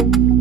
you